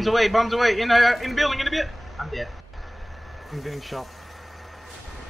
Bombs away, bombs away. In uh, in the building, in a bit. I'm dead. I'm getting shot.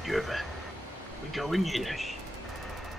Yerva, we're going in.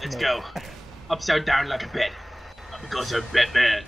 Let's No. go. Upside down like a bed. Because I'm Batman.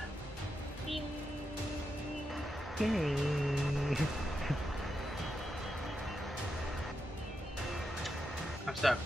I'm stuck.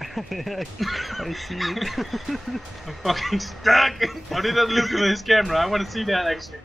I see it. I'm fucking stuck. How did that look with his camera? I want to see that actually.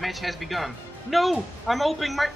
The match has begun. No, I'm opening my.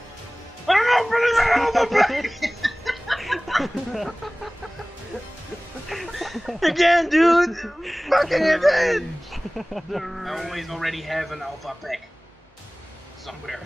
I'm opening my other Again, dude. Fucking again. I always already have an alpha pack somewhere.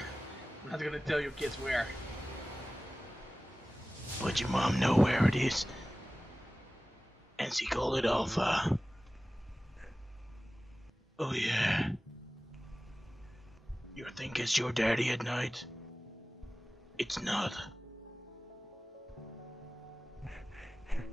I'm not gonna tell you kids where. But your mom know where it is. And she call it alpha. Oh yeah. You think it's your daddy at night? It's not.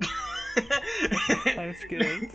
I'm scared.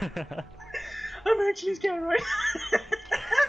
I'm actually scared right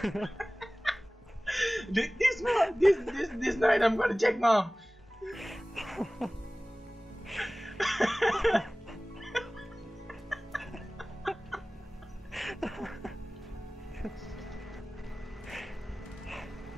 this, this, mo- this, this, this night I'm gonna check mom.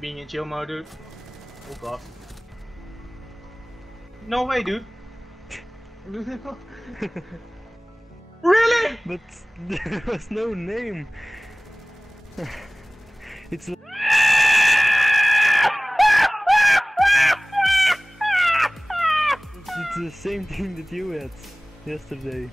Being in chill mode, dude. Oh god. No way, dude. Really? but there was no name. it's it's the same thing that you had yesterday.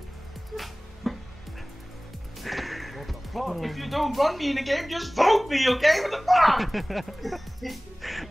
Fuck, if you don't run me in the game, just vote me, okay? What the fuck?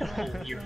oh, here,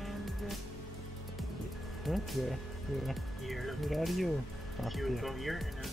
Huh? Where? Where? here, Where are you? Ah. You yeah. go here and then.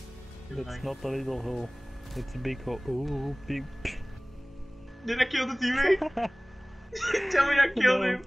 That's like- not a little hole. It's a big hole. Oh, big. Did I kill the teammate? Tell me I killed No. him.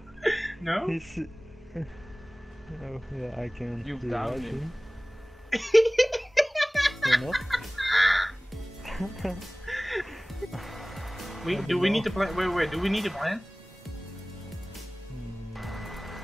No? He's. Oh yeah, I can. You've do downed that him. Thing. Or not? We, do we need to plan? Wait, wait. Do we need to plan? Hmm.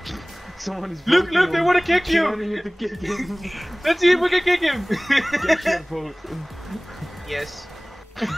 Someone is Look, look, they kick you. To kick. Let's see if we can kick him. Get your vote. yes. Should I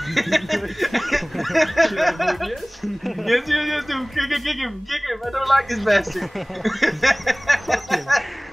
vote yes? Yes, yes, yes, dude. Kick him, kick him, kick him. I don't like this bastard.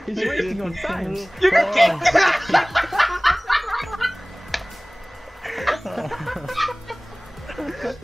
He's wasting on time. you can kick. Oh.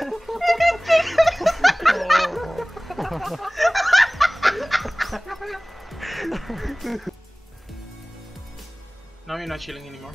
No, you're not chilling anymore.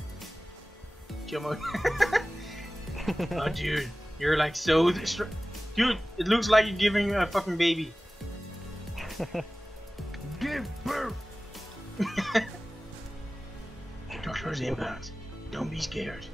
Chill mode. oh, dude, you're like so. Dude, it looks like you're giving a fucking baby. Give birth. Doctor's inbound. Don't be scared.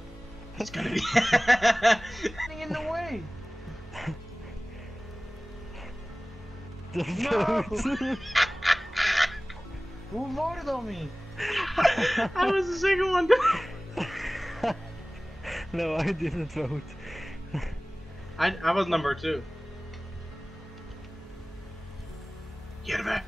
It's gonna be. Getting in the way. The vote. Who voted on me? I was the second one. no, I didn't vote. I I was number two. Yerba,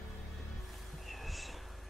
Yes.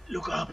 look up.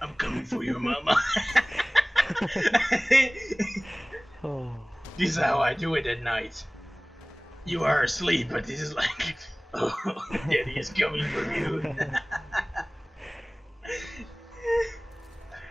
I'm coming for your mama. Oh. this is how I do it at night. You are asleep, but this is like, oh, daddy is coming for you.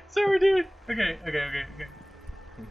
Sorry, dude. Okay, okay, okay, okay.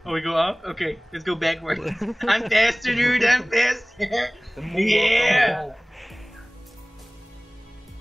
Oh, we go up? Okay, let's go backward. I'm faster, dude. I'm faster. Yeah.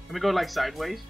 Can we go like sideways?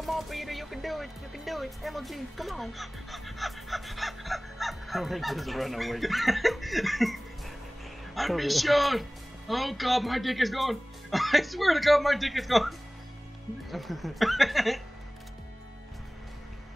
Come on, Peter, you can do it. You can do it. MLG, come on. I will just run away. I'm being shot. Oh god, my dick is gone. I swear to god, my dick is gone.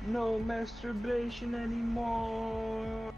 no masturbation anymore.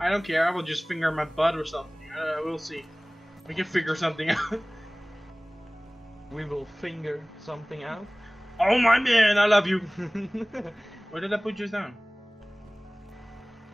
I don't care. I will just finger my butt or something. Uh, we'll see. We can figure something out. We will finger something out. Oh my man, I love you. Where did I put yours down?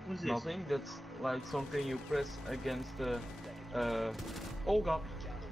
What is this? Nothing. That's like something you press against the. Uh, oh god.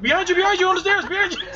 Behind you, behind you, on the stairs, behind you.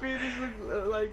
Pete is look, uh, like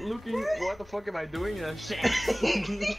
looking. What the fuck am I doing? Uh, shit.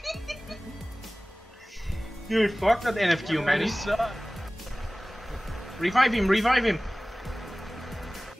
Dude, fuck that NFQ, man. He's suck. revive him, revive him.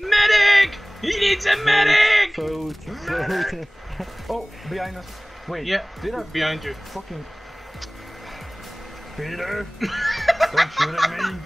Medic! He needs a medic! Vote, vote. Oh, behind us. Wait. Yeah, Did I behind you. fucking? Peter, don't shoot at me.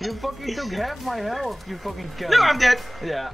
you fucking took half my health. You fucking cunt. No, I'm dead. Yeah.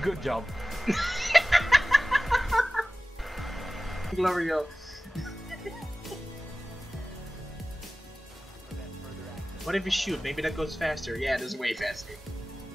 Good job. Glory go. what if you shoot? Maybe that goes faster. Yeah, that's way faster.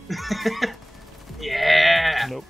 yeah! Nope.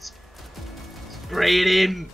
Spray it in!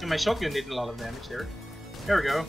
And my shotgun did a lot of damage there. There we go.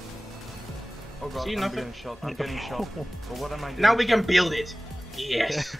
Oh god, See, I'm nothing. getting shot. I'm getting shot. But what am I doing? Now we can build it. Yes.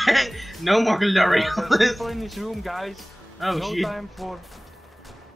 no more glory Uh, holes. people in this room, guys. Oh no shit. time for.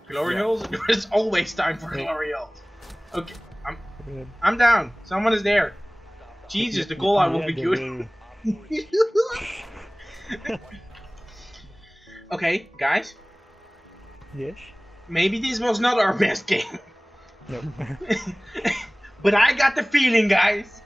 Glory Yeah. holes? There's always time for glory holes. Okay, I'm I'm down. Someone is there. Jesus, the goal line will be good. okay, guys. Yes? Maybe this was not our best game. Nope. but I got the feeling, guys,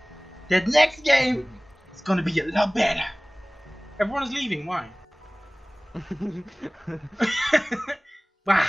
that next game is gonna be a lot better. Everyone's leaving. Why? Why?